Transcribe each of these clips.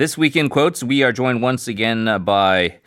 This week in quotes, we are joined once again uh, by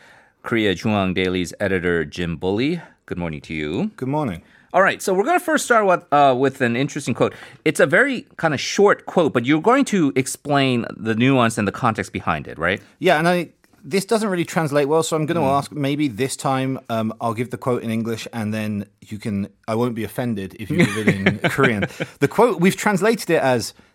Korea JoongAng Daily's editor Jim Bulley. Good morning to you. Good morning. All right, so we're going to first start with uh, with an interesting quote. It's a very kind of short quote, but you're going to explain the nuance and the context behind it, right? Yeah, and I this doesn't really translate well, so I'm going to ask. Maybe this time um, I'll give the quote in English, and then you can. I won't be offended if you give it in Korean. The quote we've translated it as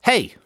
"Hey."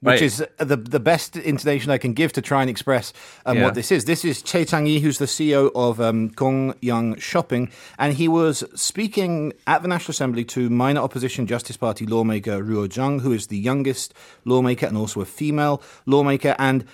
Which Right. is the the best intonation I can give to try and express um, Yeah. what this is. This is Choi Chang-hee, who's the CEO of um, Gong-Young Shopping, and he was speaking at the National Assembly to minor opposition Justice Party lawmaker Ryu Ho-jeong, who is the youngest lawmaker and also a female lawmaker. And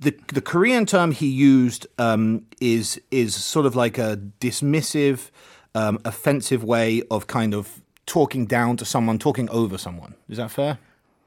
the the Korean term he used um, is is sort of like a dismissive, um, offensive way of kind of talking down to someone, talking over someone. Is that fair?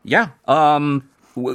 Yeah. Um.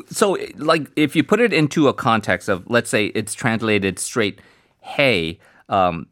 So, like, if you put it into a context of, let's say, it's translated straight, "Hey," um,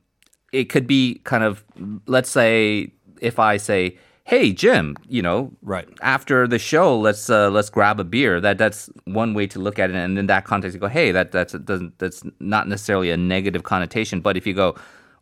it could be kind of, let's say, if I say, "Hey, Jim," you know, Right. after the show, let's uh, let's grab a beer. That that's one way to look at it, and in that context, you go, "Hey," that that's doesn't that's not necessarily a negative connotation. But if you go,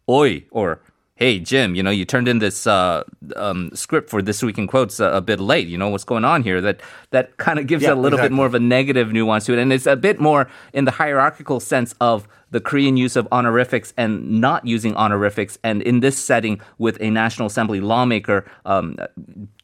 "Oi," or Hey Jim, you know you turned in this uh, um, script for this week in quotes uh, a bit late. You know what's going on here? That that kind of gives Yeah, it a little bit more of a negative nuance to it, and it's a bit more in the hierarchical sense of the Korean use of honorifics and not using honorifics. And in this setting, with a National Assembly lawmaker um,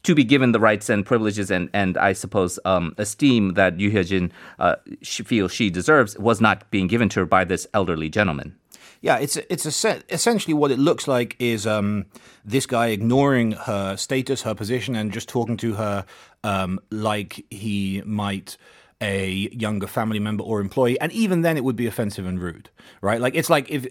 to be given the rights and privileges and, and I suppose um, esteem that Yoo Hyejin uh, feels she deserves, was not being given to her by this elderly gentleman. Yeah, it's it's a, essentially what it looks like is um, this guy ignoring her status, her position, and just talking to her um, like he might a younger family member or employee, and even then it would be offensive and rude, right? Like it's like if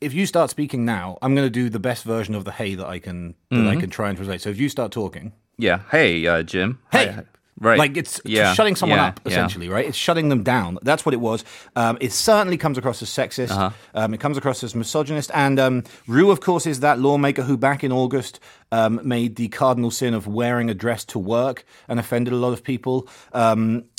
if you start speaking now, I'm going to do the best version of the hey that I can that I can try and translate. So if you start talking, Yeah. Hey, uh, Jim. Hey! Hi. Right. Like it's Yeah. shutting someone Yeah. up, Yeah. essentially, right? It's shutting them down. That's what it was. Um, it certainly comes across as sexist. Uh-huh. Um, it comes across as misogynist. And um, Ryu, of course, is that lawmaker who back in August um, made the cardinal sin of wearing a dress to work and offended a lot of people. Um,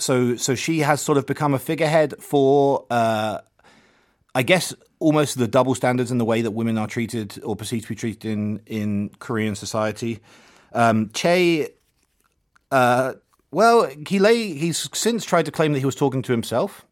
so, so she has sort of become a figurehead for. Uh, I guess almost the double standards in the way that women are treated or perceived to be treated in in Korean society. Um, che, uh, well, he lay he's since tried to claim that he was talking to himself.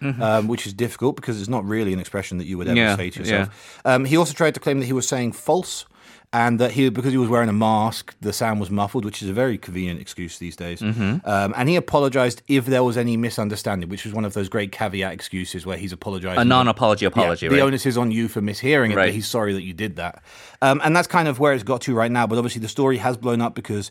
Um, which is difficult because it's not really an expression that you would ever Yeah, say to yourself. Um, he also tried to claim that he was saying false, and that he because he was wearing a mask, the sound was muffled, which is a very convenient excuse these days. Um, and he apologized if there was any misunderstanding, which was one of those great caveat excuses where he's apologizing. a non-apology apology, Yeah, the onus is on you for mishearing it, Right. but he's sorry that you did that. Um, and that's kind of where it's got to right now. But obviously, the story has blown up because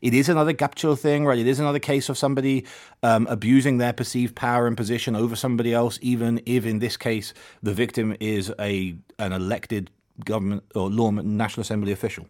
it is another gapjil thing, right? It is another case of somebody um, abusing their perceived power and position over somebody else, even if in this case the victim is a an elected government or law National Assembly official.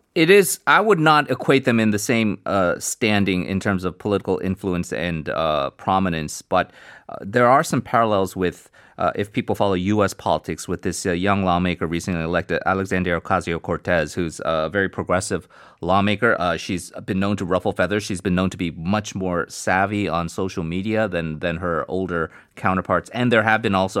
It is. I would not equate them in the same uh, standing in terms of political influence and uh, prominence, but uh, there are some parallels with. Uh, if people follow U.S. politics, with this uh, young lawmaker recently elected, Alexandria Ocasio Cortez, who's a very progressive lawmaker, uh, she's been known to ruffle feathers. She's been known to be much more savvy on social media than than her older counterparts, and there have been also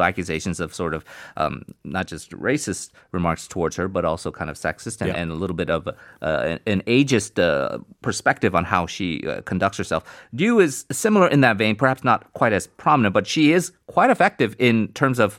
accusations of sort of um, not just racist remarks towards her, but also kind of sexist and, Yeah. and a little bit of uh, an ageist uh, perspective on how she uh, conducts herself. Yu is similar in that vein, perhaps not quite as prominent, but she is quite effective in terms of.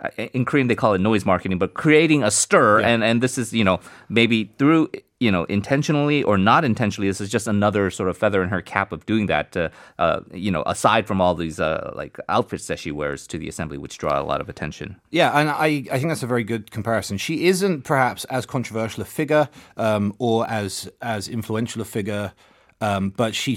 uh, In Korean, they call it noise marketing, but creating a stir, and and this is you know maybe through you know intentionally or not intentionally. This is just another sort of feather in her cap of doing that. Uh, uh, you know, aside from all these uh, like outfits that she wears to the assembly, which draw a lot of attention. Yeah, and I, I think that's a very good comparison. She isn't perhaps as controversial a figure um, or as as influential a figure, um, but she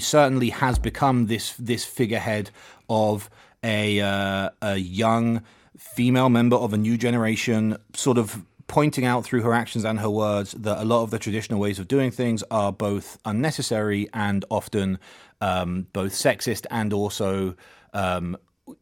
certainly has become this this figurehead of a uh, a young female member of a new generation, sort of pointing out through her actions and her words that a lot of the traditional ways of doing things are both unnecessary and often um, both sexist and also um,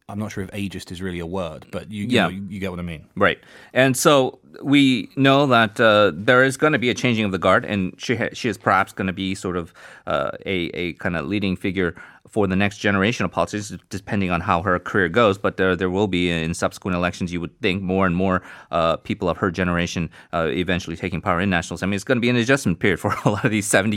I'm not sure if ageist is really a word, but you, you, Yeah. know, you, you get what I mean. Right. And so we know that uh, there is going to be a changing of the guard, and she ha- she is perhaps going to be sort of uh, a a kind of leading figure for the next generation of politicians, depending on how her career goes. But there, there will be in subsequent elections, you would think more and more uh, people of her generation uh, eventually taking power in national assembly. It's going to be an adjustment period for a lot of these 70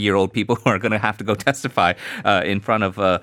year old people who are going to have to go testify uh, in front of uh,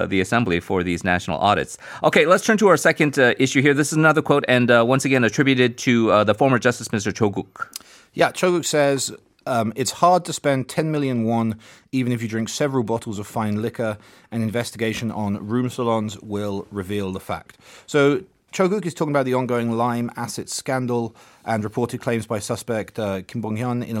the assembly for these national audits. Okay, let's turn to our second issue here. This is another quote, and once again attributed to the former Justice Minister Cho Guk. Yeah, Cho Guk says um, it's hard to spend 10 million won even if you drink several bottles of fine liquor. An investigation on room salons will reveal the fact. So Cho Guk is talking about the ongoing lime asset scandal and reported claims by suspect uh, Kim Bong Hyun in a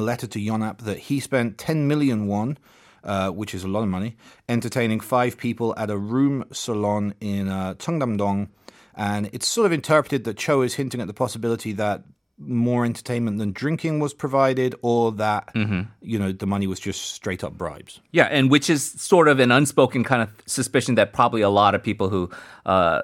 letter to Yonhap that he spent 10 million won. Uh, which is a lot of money, entertaining five people at a room salon in uh, Cheongdam-dong. And it's sort of interpreted that Cho is hinting at the possibility that more entertainment than drinking was provided or that mm-hmm. you know the money was just straight up bribes yeah and which is sort of an unspoken kind of suspicion that probably a lot of people who uh,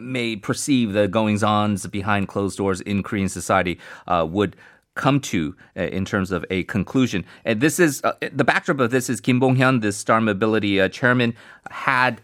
may perceive the goings ons behind closed doors in korean society uh, would come to uh, in terms of a conclusion. And this is uh, the backdrop of this is Kim Bong Hyun, the Star Mobility uh, chairman, had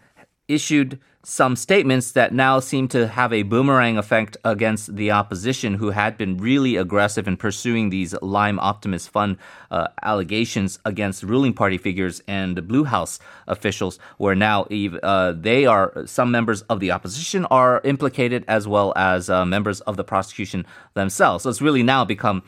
issued some statements that now seem to have a boomerang effect against the opposition, who had been really aggressive in pursuing these Lime Optimus Fund uh, allegations against ruling party figures and Blue House officials, where now uh, they are some members of the opposition are implicated as well as uh, members of the prosecution themselves. So it's really now become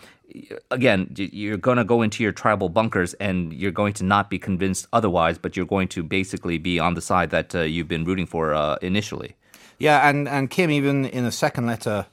again, you're going to go into your tribal bunkers and you're going to not be convinced otherwise, but you're going to basically be on the side that uh, you've been rooting for uh, initially. Yeah, and, and Kim, even in a second letter,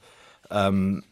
um,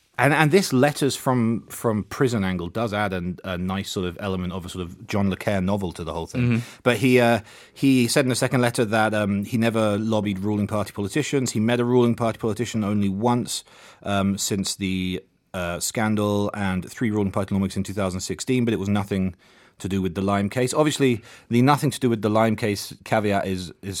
and and this letters from from prison angle does add a, a, nice sort of element of a sort of John le Carre novel to the whole thing. Mm-hmm. But he uh, he said in the second letter that um, he never lobbied ruling party politicians. He met a ruling party politician only once um, since the uh, scandal and three ruling lawmakers in 2016, but it was nothing to do with the Lime case. Obviously, the nothing to do with the Lime case caveat is is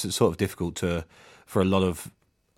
sort of difficult to for a lot of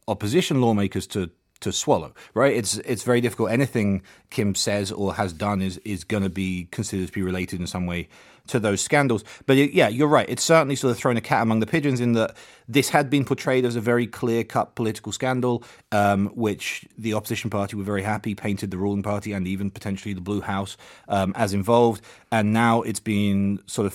opposition lawmakers to to swallow, right? It's it's very difficult. Anything Kim says or has done is is going to be considered to be related in some way to those scandals. But yeah, you're right. It's certainly sort of thrown a cat among the pigeons in that this had been portrayed as a very clear cut political scandal, um, which the opposition party were very happy, painted the ruling party and even potentially the Blue House um, as involved. And now it's been sort of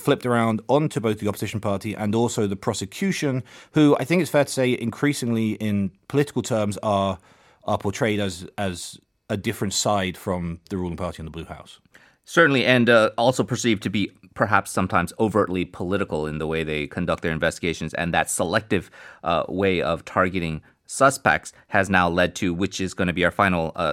flipped around onto both the opposition party and also the prosecution, who I think it's fair to say increasingly in political terms are are portrayed as as a different side from the ruling party and the Blue House. Certainly, and uh, also perceived to be perhaps sometimes overtly political in the way they conduct their investigations, and that selective uh, way of targeting suspects has now led to, which is going to be our final uh,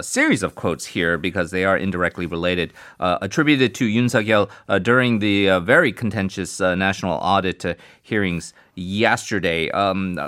series of quotes here because they are indirectly related, uh, attributed to Yoon Suk-yeol uh, during the uh, very contentious uh, national audit uh, hearings yesterday. Um,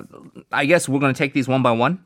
I guess we're going to take these one by one.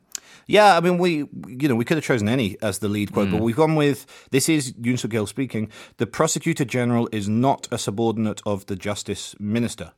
Yeah, I mean, we you know we could have chosen any as the lead quote, mm. but we've gone with this is Yoon Suk Yeol speaking. The prosecutor general is not a subordinate of the justice minister.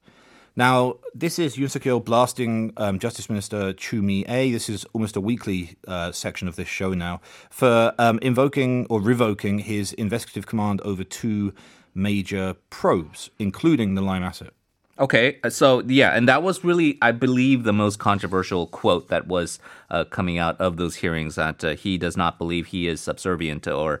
Now, this is Yeol blasting um, Justice Minister Chu Mi-ae. This is almost a weekly uh, section of this show now for um, invoking or revoking his investigative command over two major probes, including the Lime asset. Okay, so yeah, and that was really, I believe, the most controversial quote that was uh, coming out of those hearings. That uh, he does not believe he is subservient or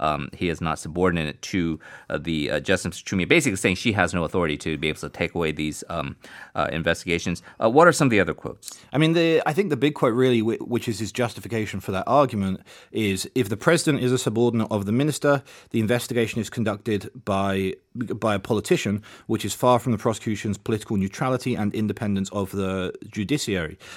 um, he is not subordinate to uh, the uh, Justice Chu Mi-ae, basically saying she has no authority to be able to take away these um, uh, investigations. What are some of the other quotes? I mean, the, I think the big quote really, which is his justification for that argument, is if the president is a subordinate of the minister, the investigation is conducted by by a politician, which is far from the prosecution's political neutrality and independence of the judiciary.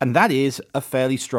And that is a fairly strong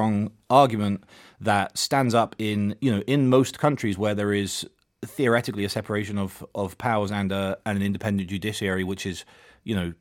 argument that stands up in, you know, in most countries where there is theoretically a separation of, of powers and, a, and an independent judiciary, which is, you know,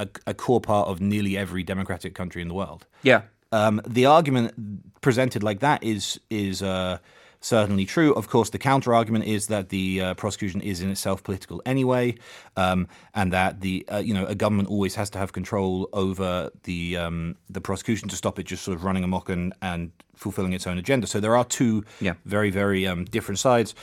a, a core part of nearly every democratic country in the world. Yeah. Um, the argument presented like that is is uh, certainly true. Of course, the counter argument is that the uh, prosecution is in itself political anyway, um, and that the uh, you know a government always has to have control over the um, the prosecution to stop it just sort of running amok and, and fulfilling its own agenda. So there are two yeah. very very um, different sides,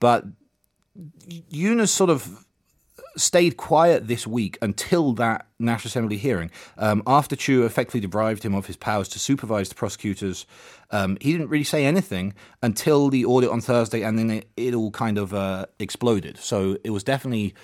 but Yuna's sort of stayed quiet this week until that National Assembly hearing. Um, after Chu effectively deprived him of his powers to supervise the prosecutors, um, he didn't really say anything until the audit on Thursday, and then it, it all kind of uh, exploded. So it was definitely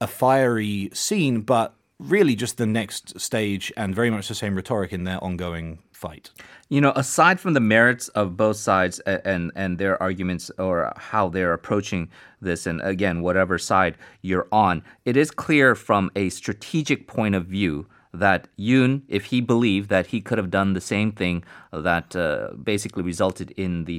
a fiery scene, but really just the next stage and very much the same rhetoric in their ongoing fight. You know, aside from the merits of both sides and and their arguments or how they're approaching this, and again, whatever side you're on, it is clear from a strategic point of view that Yoon, if he believed that he could have done the same thing that uh, basically resulted in the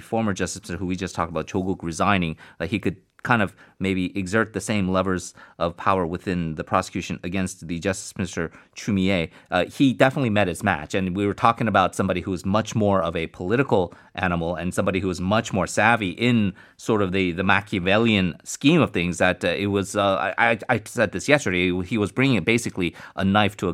former justice minister who we just talked about, Cho Guk, resigning, that he could kind of maybe exert the same levers of power within the prosecution against the Justice Minister Chu Mi-ae, uh, he definitely met his match. And we were talking about somebody who is much more of a political animal and somebody who is much more savvy in sort of the, the Machiavellian scheme of things. That uh, it was, uh, I, I said this yesterday, he was bringing basically a knife to a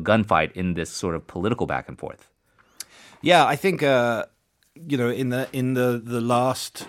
gunfight in this sort of political back and forth. Yeah, I think uh, you know in the in the the last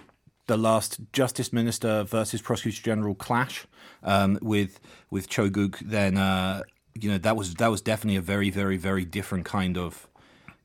the last Justice Minister versus Prosecutor General clash um, with with Choguk, then uh, you know that was that was definitely a very very very different kind of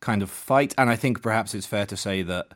kind of fight, and I think perhaps it's fair to say that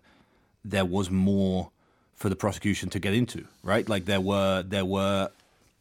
there was more for the prosecution to get into, right? Like there were there were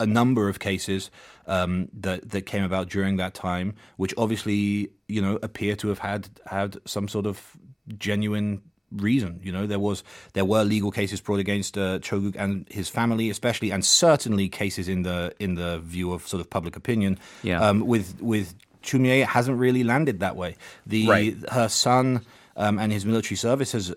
a number of cases um, that that came about during that time, which obviously you know appear to have had had some sort of genuine reason. You know, there was there were legal cases brought against uh, Cho Guk and his family, especially, and certainly cases in the in the view of sort of public opinion. Yeah. Um, with with Chu Mi-ae, it hasn't really landed that way. The Right. her son um, and his military service has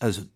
has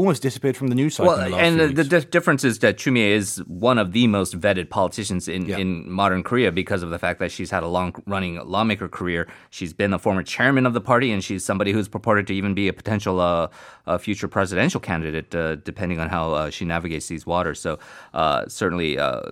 almost disappeared from the news cycle. Well, the and the, the di- difference is that Chu Mi-ae is one of the most vetted politicians in, Yeah. in modern Korea because of the fact that she's had a long running lawmaker career. She's been a former chairman of the party, and she's somebody who's purported to even be a potential uh, uh, future presidential candidate, uh, depending on how uh, she navigates these waters. So, uh, certainly, uh,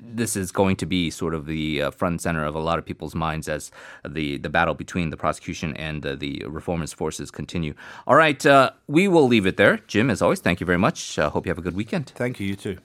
this is going to be sort of the uh, front and center of a lot of people's minds as the, the battle between the prosecution and uh, the reformist forces continue. All right, uh, we will leave it there. Jim, as always, thank you very much. Uh, hope you have a good weekend. Thank you. You too.